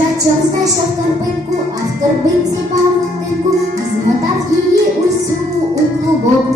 їжачок знайшов торбинку, а в торбинці павутинку і змотав її усю у клубок.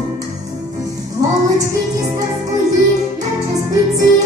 Голочки дістав свої на частиці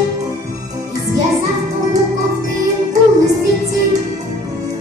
і зв'язав тому ковтинку лисиці.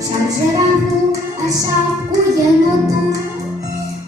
Шап жирафу, а шапку єноту.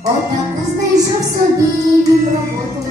Отаку знайшов собі він роботу.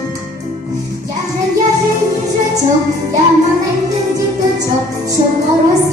Я же, я же їжачок, я маленьких діточок, щоб мороз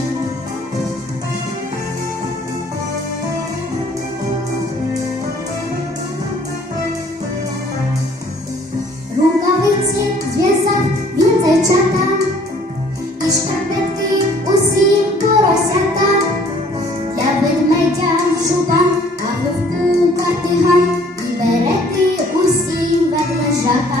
ведмедя шукав, а вовку картиган, і берети усім ведмежата.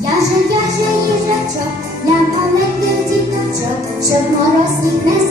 Я же, я же їжачок, я маленьких діточок, щоб мороз не